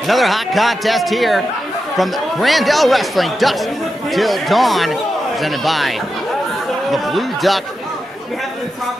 Another hot contest here from Grandel Wrestling, dusk till dawn, presented by the Blue Duck.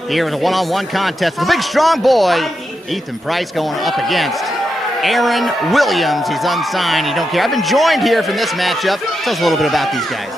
Here in a one-on-one contest, the big strong boy, Ethan Price, going up against Aaron Williams. He's unsigned. You don't care. I've been joined here from this matchup. Tell us a little bit about these guys.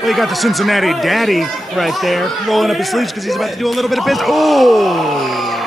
Well, you got the Cincinnati daddy right there, rolling up his sleeves because he's about to do a little bit of business. Oh!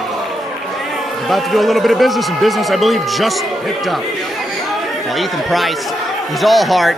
About to do a little bit of business, and business, I believe, just picked up. Well, Ethan Price, he's all heart,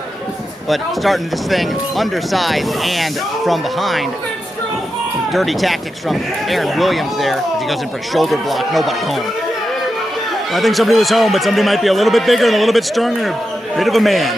but starting this thing undersized and from behind. Dirty tactics from Aaron Williams there as he goes in for a shoulder block. Nobody home. I think somebody was home, but somebody might be a little bit bigger and a little bit stronger, a bit of a man.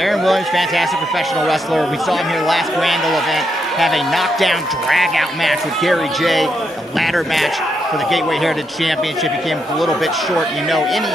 Aaron Williams, fantastic professional wrestler. We saw him here last Grandel event have a knockdown drag-out match with Gary Jay, a ladder match for the Gateway Heritage Championship. He came a little bit short. You know, any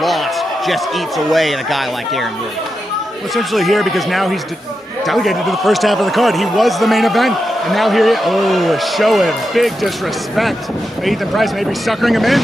loss just eats away at a guy like Aaron Williams. Well, essentially here because now he's de- delegated to the first half of the card. He was the main event, and now here he Oh, showing big disrespect. Ethan Price maybe suckering him in.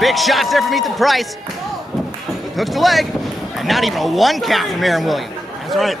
Big shots there from Ethan Price. Hooks the leg, and not even a one count from Aaron Williams. That's right.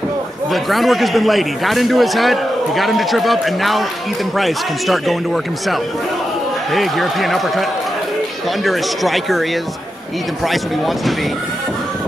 The groundwork has been laid. He got into his head, he got him to trip up, and now Ethan Price can start going to work himself. Big European uppercut. Thunderous striker is Ethan Price what he wants to be.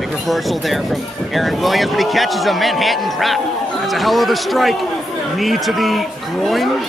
Big reversal there from Aaron Williams, but he catches a Manhattan drop. That's a hell of a strike. Knee to the groin.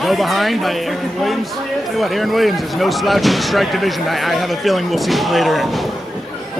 Go behind by Aaron Williams. Tell you what, Aaron Williams is no slouch in the strike division. I, I have a feeling we'll see him later.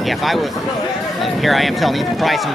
Yeah, if I was, uh, here I am telling Ethan Price he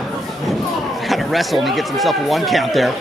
got to wrestle and he gets himself a one count there.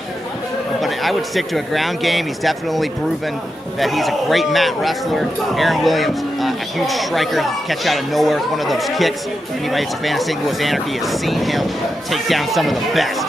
But I would stick to a ground game. He's definitely proven that he's a great mat wrestler. Aaron Williams, uh, a huge striker, catch out of nowhere with one of those kicks. Anybody that's a fan of. Louis Anarchy has seen him take down some of the best.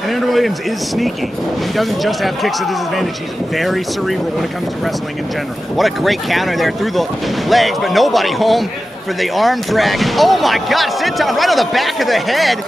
And Aaron Williams is sneaky. He doesn't just have kicks at his advantage. He's very cerebral when it comes to wrestling in general. What a great counter there through the legs, but nobody home for the arm drag. Oh my God, Senton right on the back of the head.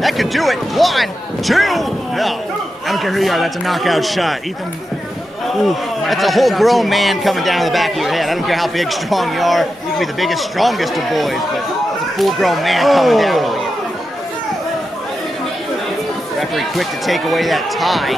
That could do it. One, two, no. I don't care who you are, that's a knockout shot. Ethan, ooh, That's a whole grown man coming down the back of your head. I don't care how big, strong you are. You can be the biggest, strongest of boys, but that's a full grown man coming oh. down on you. Referee quick to take away that tie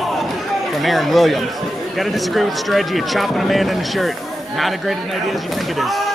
from Aaron Williams. Got to disagree with the strategy of chopping a man in the shirt. Not as great an idea as you think it is.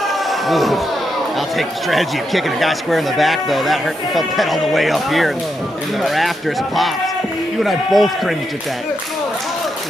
Ooh. I'll take the strategy of kicking a guy square in the back, though. That hurt. I Felt that all the way up here in, in the rafters. Pops. You and I both cringed at that.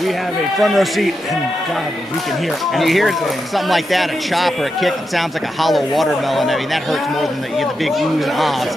We have a front row seat, and God, we can hear. And you hear everything. something like that, a chop or a kick, it sounds like a hollow watermelon. I mean, that hurts more than the, you get the big oohs and ahs.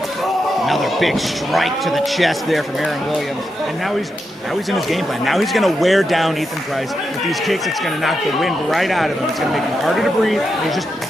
Another big strike to the chest there from Aaron Williams. And now he's now he's in his game plan. Now he's going to wear down Ethan Price with these kicks. It's going to knock the wind right out of him. It's going to make him harder to breathe. He's just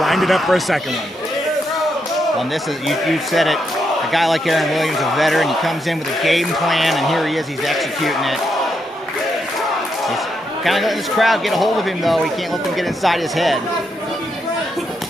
lined it up for a second one. Well, and this is you, you said it. A guy like Aaron Williams, a veteran, he comes in with a game plan, and here he is. He's executing it. He's kind of letting this crowd get a hold of him, though. He can't let them get inside his head.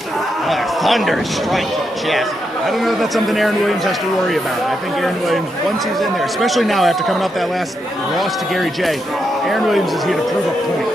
Another thunderous strike to the chest. I don't know if that's something Aaron Williams has to worry about. I think Aaron Williams, once he's in there, especially now after coming off that last loss to Gary Jay, Aaron Williams is here to prove a point.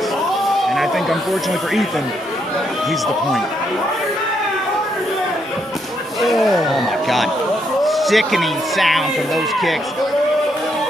And I think, unfortunately for Ethan, he's the point. Oh my God. Sickening sound from those kicks.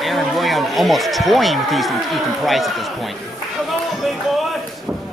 Aaron Williams almost toying with Ethan, Ethan Price at this point. Come on, big boy.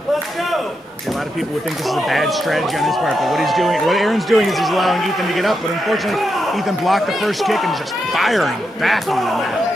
Let's go. A lot of people would think this is a bad strategy on his part, but what he's doing, what Aaron's doing is he's allowing Ethan to get up, but unfortunately, Ethan blocked the first kick and is just firing back on him now.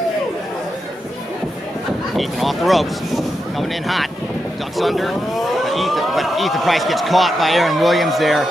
Ethan off the ropes, coming in hot, ducks under, but Ethan, but Ethan Price gets caught by Aaron Williams there.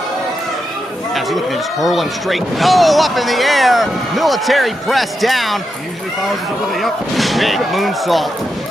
As he looking to just hurl him straight, oh, up in the air, military press down, He usually follows us up with a yep. big moonsault.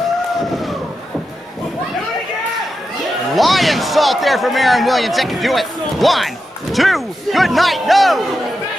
Lion salt there from Aaron Williams, that can do it. One, two, good night, no!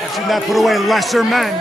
I've seen that put away lesser men.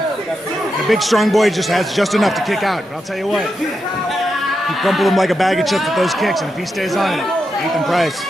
The big strong boy just has just enough to kick out. But I'll tell you what, he crumpled him like a bag of chips with those kicks, and if he stays on it, Ethan Price.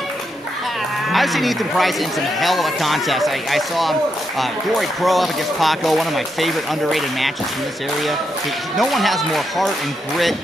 I've seen Ethan Price in some hell of a contest. I, I saw him, uh, Glory Pro up against Paco, one of my favorite underrated matches from this area. He- no one has more heart and grit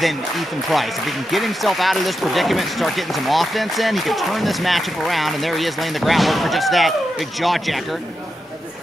than Ethan Price. If he can get himself out of this predicament and start getting some offense in, he can turn this matchup around. And there he is laying the groundwork for just that. Big jaw jacker.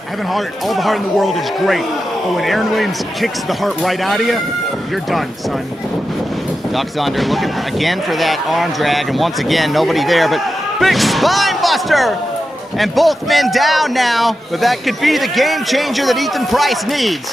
Having heart, all the heart in the world is great, but when Aaron Williams kicks the heart right out of you, you're done, son. Ducks under, looking again for that arm drag, and once again, nobody there, but big spine buster! And both men down now, but that could be the game changer that Ethan Price needs.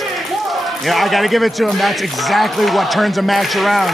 Yeah, I got to give it to him. That's exactly what turns a match around.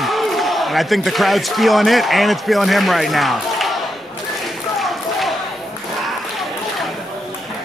And I think the crowd's feeling it, and it's feeling him right now.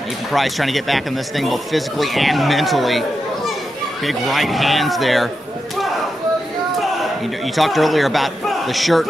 Ethan Price trying to get back in this thing both physically and mentally. Big right hands there. You, you talked earlier about the shirt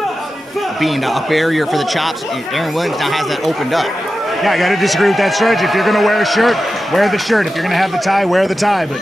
being a barrier for the chops. Aaron Williams now has that opened up. Yeah, I got to disagree with that stretch. If you're going to wear a shirt, wear the shirt. If you're going to have the tie, wear the tie. But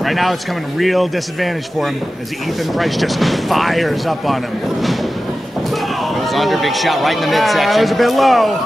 right now, it's coming real disadvantage for him as Ethan Price just fires up on him. Goes under, big shot right in the midsection. That was a bit low.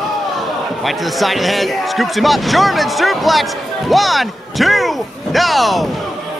Right to the side of the head, scoops him up. German suplex. One, two, no.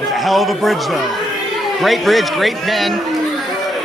It's a hell of a bridge, though. Great bridge, great pin.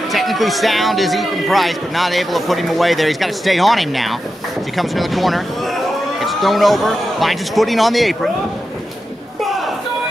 Technically sound is Ethan Price, but not able to put him away there. He's got to stay on him now. As he comes into the corner, gets thrown over, finds his footing on the apron.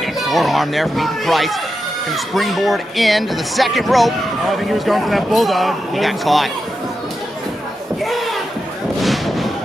Big forearm there from Ethan Price. Can springboard into the second rope. Oh, I think he was going for that bulldog. He got caught.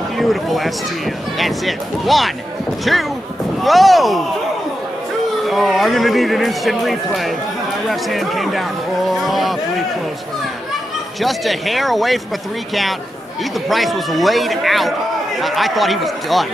Beautiful STO. That's it. One, two, whoa! Oh, I'm going to need an instant replay. Ref's hand came down awfully close for that. Just a hair away from a three count. Ethan Price was laid out. I, I thought he was done.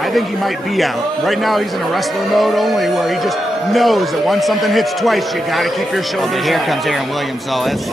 I think he might be out. Right now, he's in a wrestler mode only, where he just knows that once something hits twice, you got to keep your oh, shoulders. Oh, here comes Aaron Williams, though. That's,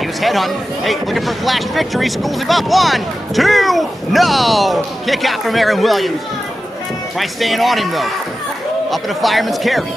he was headhunting. Hey, looking for a flash victory. Schools him up. One, two, no. Kick out from Aaron Williams. Price staying on him, though. Up in a fireman's carry.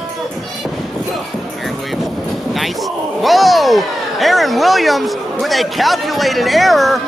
Aaron Williams, nice. Whoa! Aaron Williams with a calculated error.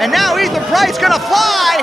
And now Ethan Price gonna fly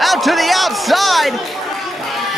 out to the outside.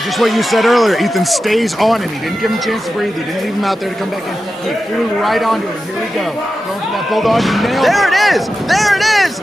Just what you said earlier, Ethan stays on him. He didn't give him a chance to breathe. He didn't leave him out there to come back in. He flew right onto him. Here we go. Going for that bulldog. Nailed There it is! There it is!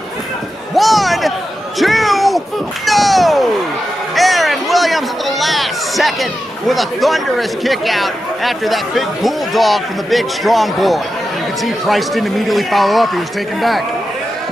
One, two, no! Williams at the last second with a thunderous kick out after that big bulldog from the big strong boy. You can see Price didn't immediately follow up. He was taken back.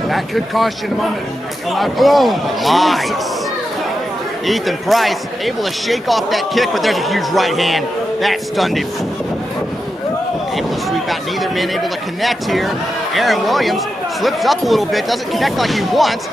That could cost you in a moment. Oh, Nice. Ethan Price able to shake off that kick, but there's a huge right hand. That stunned him. Able to sweep out, neither man able to connect here. Aaron Williams slips up a little bit, doesn't connect like he wants.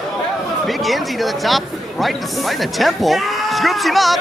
Big Enzy to the top, right in the, right in the temple. Scoops him up.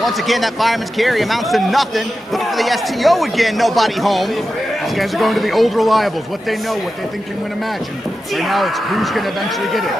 Once again, that fireman's carry amounts to nothing. Looking for the STO again, nobody home. These guys are going to the old reliables, what they know, what they think can win a match. And right now, it's who's going to eventually get it.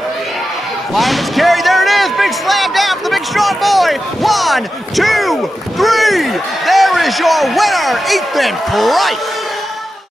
Fireman's carry, there it is. Big slam down for the big strong boy. One, two, three. There is your winner, Ethan Price.